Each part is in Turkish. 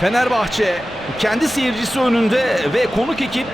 Fenerbahçe kendi seyircisi önünde ve konuk ekip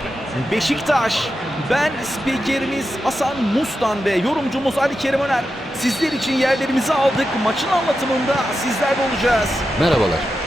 Beşiktaş. Ben spikeriniz Hasan Mustan ve yorumcumuz Ali Kerim Öner. Sizler için yerlerimizi aldık. Maçın anlatımında sizlerle olacağız. Merhabalar.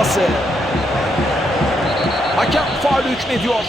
Pası. Hakem faulü hükmediyor.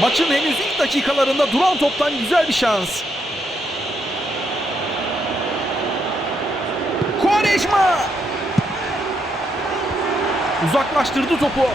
Maçın henüz ilk dakikalarında duran toptan güzel bir şans. Quaresma! Uzaklaştırdı topu.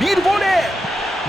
Bir voley!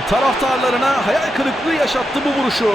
Taraftarlarına hayal kırıklığı yaşattı bu vuruşu.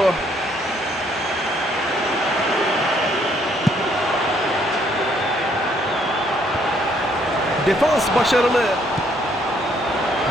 Defans başarılı.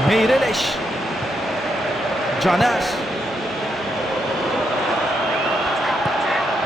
Meyreleş. Caner.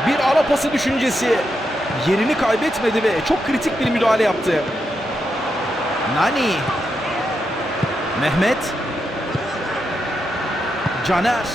Bir ara pası düşüncesi. Yerini kaybetmedi ve çok kritik bir müdahale yaptı. Nani. Mehmet. Caner.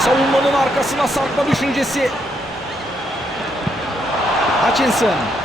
Savunmanın arkasına sarkma düşüncesi. Hutchinson.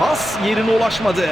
Pas yerine ulaşmadı.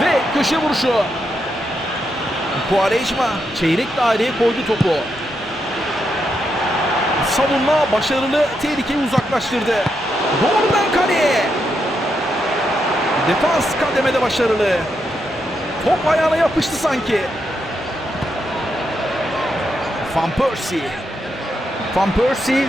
Ve köşe vuruşu. Quaresma çeyrek daireye koydu topu. Savunma başarılı tehlikeyi uzaklaştırdı. Doğrudan kaleye. Defans kademede başarılı. Top ayağına yapıştı sanki. Van Persie. Van Persie.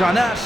Caner.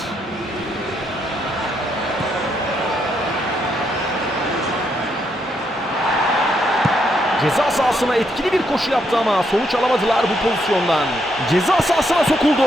Ceza sahasına etkili bir koşu yaptı ama sonuç alamadılar bu pozisyondan. Ceza sahasına sokuldu.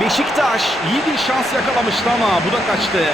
Beşiktaş iyi bir şans yakalamıştı ama bu da kaçtı.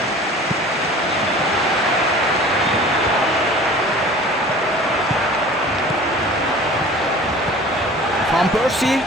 Van Persie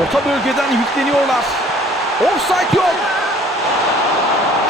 orta bölgeden yükleniyorlar. Offside yok.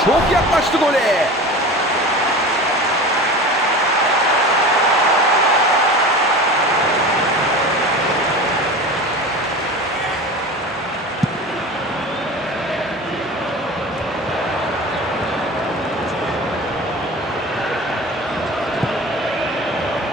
Çok yaklaştı gole.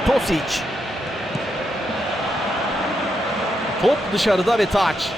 Tosic. Top dışarıda ve taç.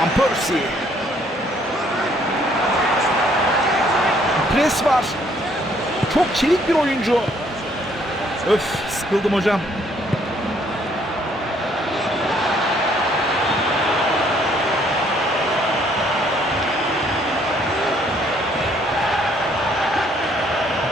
Van Persie. Pres var. Çok çelik bir oyuncu. Öf sıkıldım hocam.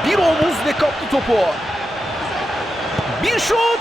Bir omuz ve kaptı topu. Bir şut.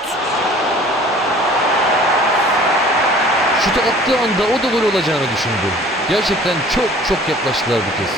Şutu attığı anda o da gol olacağını düşündü. Gerçekten çok çok yaklaştılar bu kez.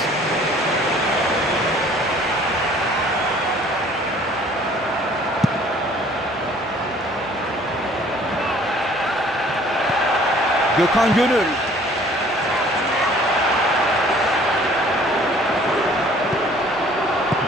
Gökhan Gönül.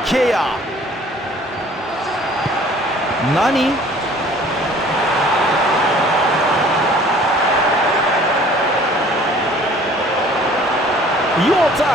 Kea. Nani. İyi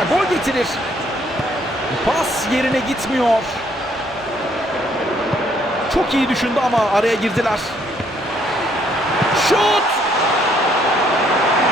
gol getirir. Pas yerine gitmiyor. Çok iyi düşündü ama araya girdiler. Şut!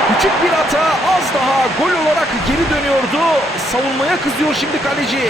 Küçük bir hata az daha gol olarak geri dönüyordu. Savunmaya kızıyor şimdi kaleci.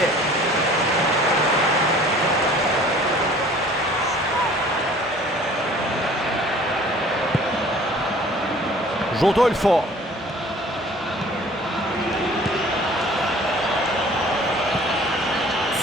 Rodolfo.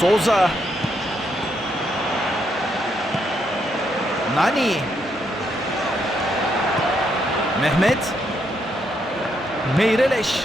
Souza. Nani. Mehmet. Meyreleş.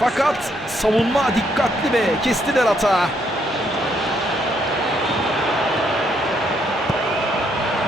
Fakat savunma dikkatli ve kestiler hata.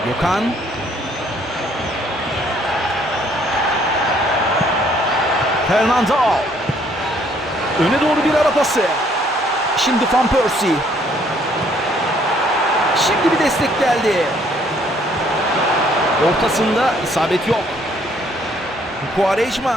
Gökhan. Fernando. Öne doğru bir ara pası. Şimdi Van Persie. Şimdi bir destek geldi. Ortasında isabet yok. Quaresma.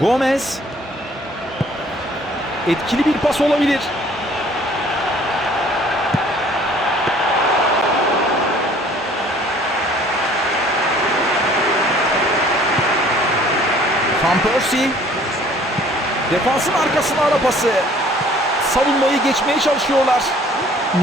Gomez. Etkili bir pas olabilir. Van Persie. Defansın arkasına ara pası. Savunmayı geçmeye çalışıyorlar.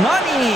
Nani.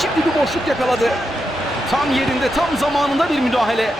Şimdi bir boşluk yakaladı. Tam yerinde, tam zamanında bir müdahale.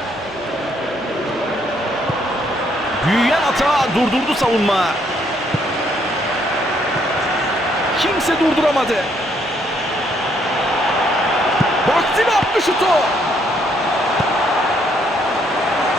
Büyüyen hata durdurdu savunma. Kimse durduramadı. Vaktini attı şutu.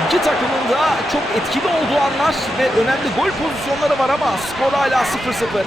İki takımın da çok etkili olduğu anlar ve önemli gol pozisyonları var ama skor hala 0-0.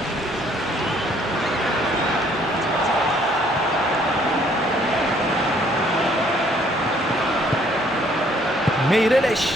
Meyreleş.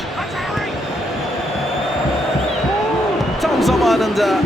Tam zamanında.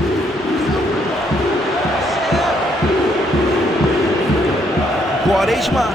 Quaresma.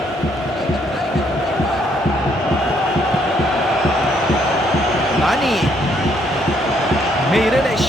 Meyreleş.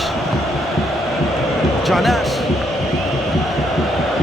Caner.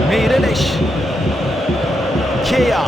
Meyreleş. Kea.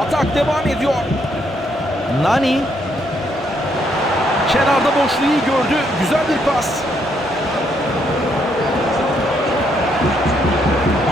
Atak devam ediyor. Nani. Kenarda boşluğu iyi gördü. Güzel bir pas.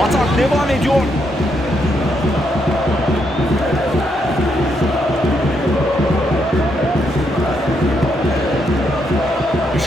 Atak devam ediyor.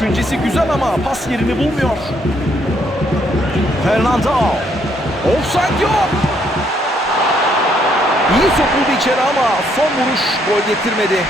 Düşüncesi güzel ama pas yerini bulmuyor. Fernando. Offside yok. İyi sokuldu içeri ama son vuruş gol getirmedi.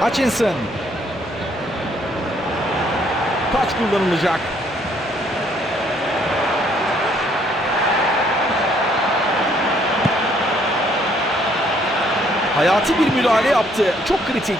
Hutchinson. Taç kullanılacak. Hayati bir müdahale yaptı. Çok kritik.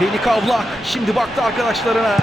Veli Kavlak şimdi baktı arkadaşlarına.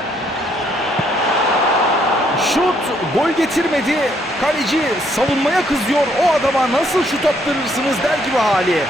Şut gol getirmedi. Kaleci savunmaya kızıyor. O adama nasıl şut attırırsınız der gibi hali.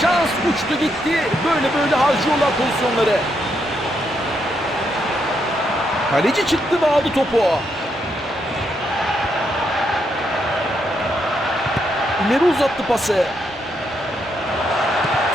Şans uçtu gitti. Böyle böyle harcıyorlar pozisyonları. Kaleci çıktı ve aldı topu. İleri uzattı pası.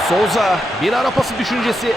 Souza bir ara pası düşüncesi.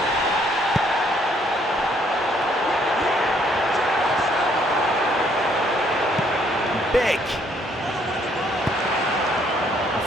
Beck.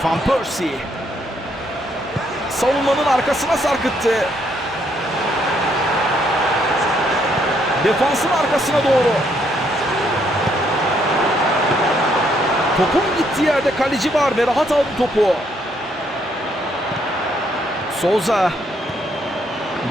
Van Persie. Savunmanın arkasına sarkıttı. Defansın arkasına doğru. Topun gittiği yerde kaleci var ve rahat aldı topu. Souza.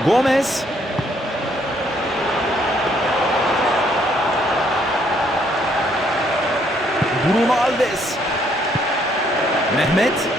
Gomez. Bruno Alves. Mehmet.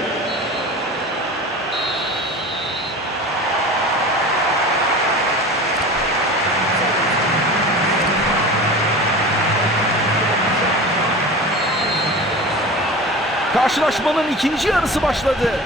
Karşılaşmanın ikinci yarısı başladı.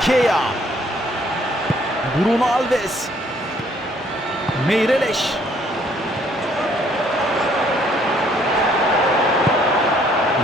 Kea. Bruno Alves. Meyreleş.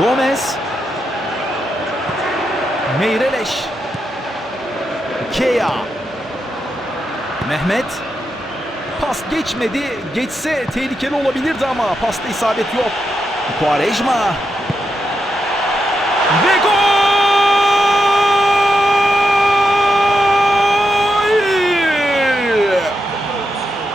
Gomez. Meyreleş. Kea. Mehmet. Pas geçmedi. Geçse tehlikeli olabilirdi ama pasta isabet yok. Quaresma. Ve gol!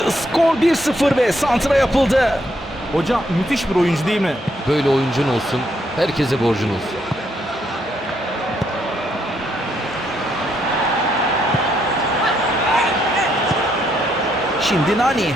Evet skor 1-0 ve santra yapıldı. Hocam müthiş bir oyuncu değil mi? Böyle oyuncun olsun. Herkese borcun olsun. Şimdi Nani.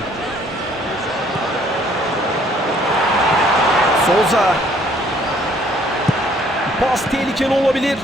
Souza. Pas tehlikeli olabilir.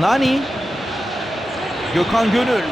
Nani. Gökhan Gönül.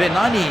Ve Nani.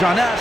Caner.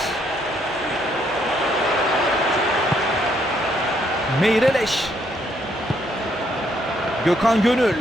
Meyreleş. Gökhan Gönül.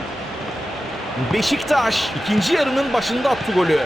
Beşiktaş ikinci yarının başında attı golü.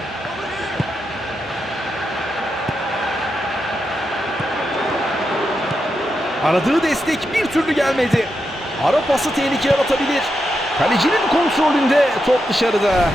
Aradığı destek bir türlü gelmedi. Ara pası tehlike yaratabilir. Kalecinin kontrolünde top dışarıda.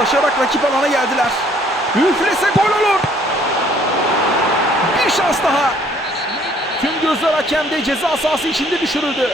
Paslaşarak rakip alana geldiler. Üflese gol olur. Bir şans daha. Tüm gözler hakemde ceza sahası içinde düşürüldü.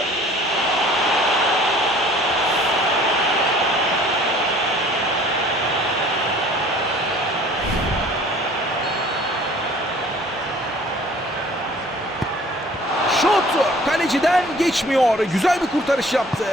Şut kaleciden geçmiyor. Güzel bir kurtarış yaptı.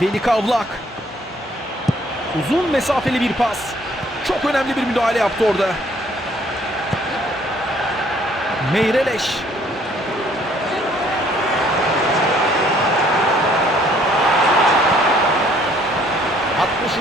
Veli Kavlak. Uzun mesafeli bir pas. Çok önemli bir müdahale yaptı orada. Meyreleş.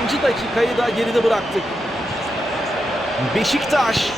...60. dakikayı da geride bıraktık. Beşiktaş.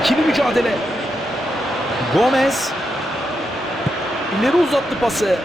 İkili mücadele. Gomez. İleri uzattı pası.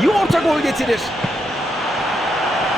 İyi orta gol getirir.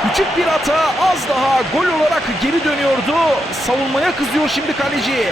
Küçük bir hata az daha gol olarak geri dönüyordu. Savunmaya kızıyor şimdi kaleci.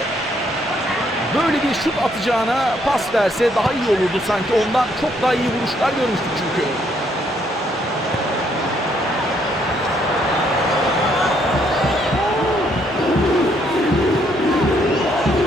Böyle bir şut atacağına pas verse daha iyi olurdu sanki. Ondan çok daha iyi vuruşlar görmüştük çünkü.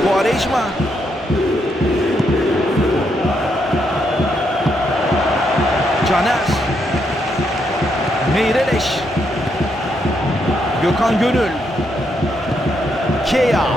Quaresma. Meyreleş. Gökhan Gönül. Kea.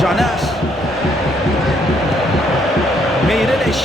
Caner. Meyreleş.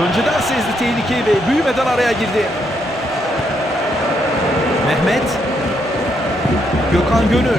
Önceden sezdi tehlikeyi ve büyümeden araya girdi. Mehmet. Gökhan Gönül.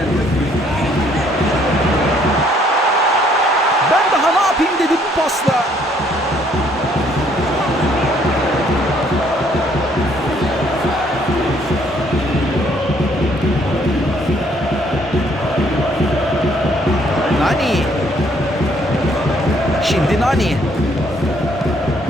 Ben daha ne yapayım dedi bu pasla. Şimdi Nani.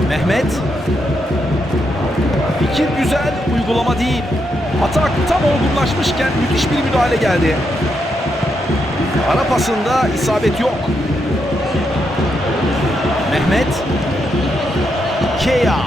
Mehmet. Fikir güzel, uygulama değil. Atak tam olgunlaşmışken müthiş bir müdahale geldi. Ara pasında isabet yok. Mehmet. Kea.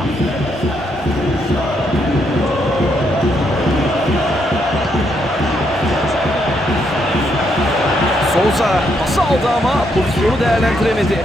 Souza pası aldı ama pozisyonu değerlendiremedi.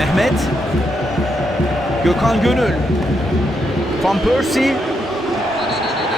Mehmet. Gökhan Gönül. Van Persie.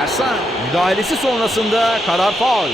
Ersan müdahalesi sonrasında karar faul.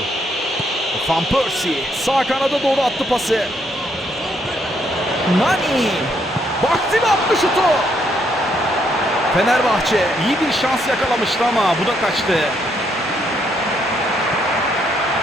Van Persie sağ kanada doğru attı pası. Nani baktı ve attı şutu. Fenerbahçe iyi bir şans yakalamıştı ama bu da kaçtı.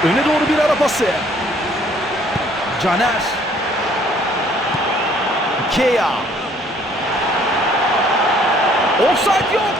Öne doğru bir ara pası. Caner. Kea. Offside yok.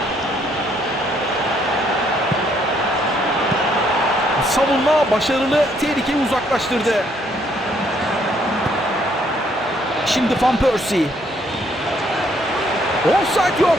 Savunma başarılı tehlikeyi uzaklaştırdı. Şimdi Van Persie. Offside yok.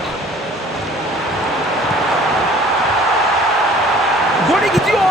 Gole gidiyor.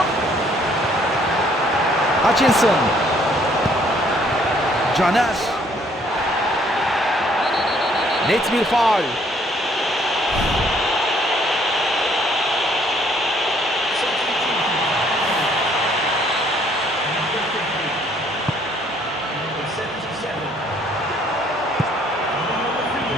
Hutchinson. Caner. Net bir faul.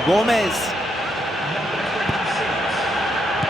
Gomez.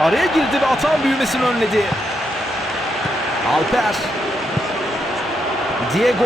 Araya girdi ve atan büyümesini önledi. Alper. Diego.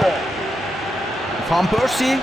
Van Persie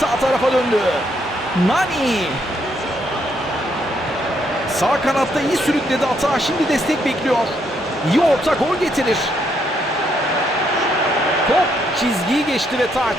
sağ tarafa döndü. Nani. Sağ kanatta iyi sürükledi atağa. Şimdi destek bekliyor. İyi orta gol getirir. Top çizgiyi geçti ve taç.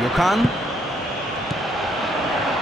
Gökhan.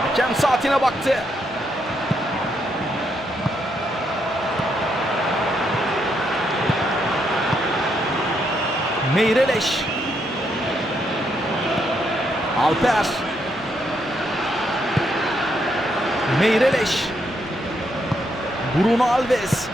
Hakem saatine baktı. Meyreleş. Alper. Meyreleş. Bruno Alves.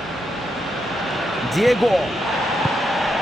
Diego.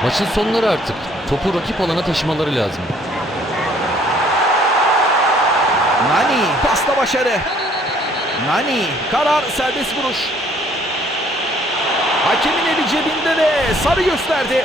Maçın sonları artık. Topu rakip alana taşımaları lazım. Nani pasta başarı. Nani karar serbest vuruş. Hakemin eli cebinde de sarı gösterdi.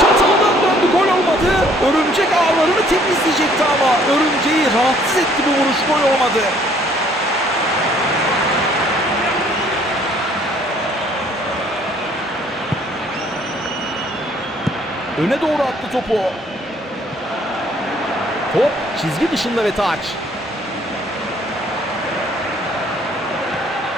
Çataldan döndü gol olmadı. Örümcek ağlarını temizleyecekti ama örümceği rahatsız etti bu vuruş gol olmadı. Öne doğru attı topu. Top çizgi dışında ve taç.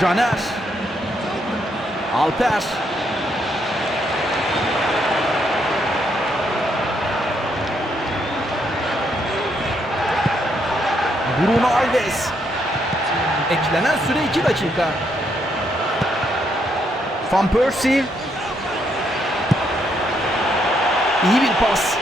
Caner. Alper. Bruno Alves. Eklenen süre 2 dakika. Van Persie. İyi bir pas.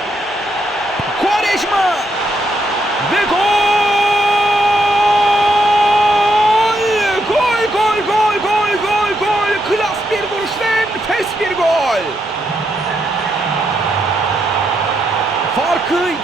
Quaresma. Ve gol!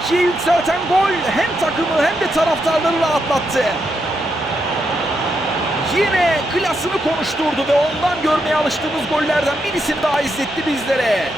2'ye yükselten gol hem takımı hem de taraftarları rahatlattı. Yine klasını konuşturdu ve ondan görmeye alıştığımız gollerden birisini daha izletti bizlere.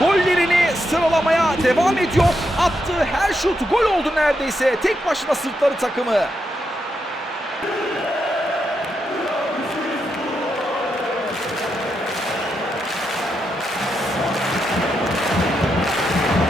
Gollerini sıralamaya devam ediyor. Attığı her şut gol oldu neredeyse. Tek başına sırtları takımı.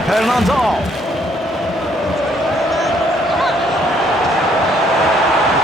Fernando.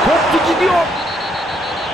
Koptu gidiyor.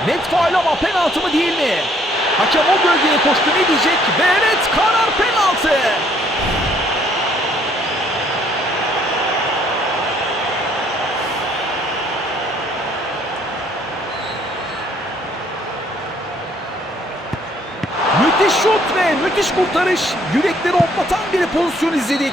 Net faul ama penaltı mı değil mi? Hakem o bölgeye koştu ne diyecek? Ve evet karar penaltı. Müthiş şut ve müthiş kurtarış. Yürekleri hoplatan bir pozisyon izledik.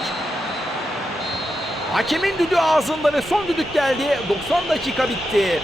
Hakemin düdüğü ağzında ve son düdük geldi. 90 dakika bitti.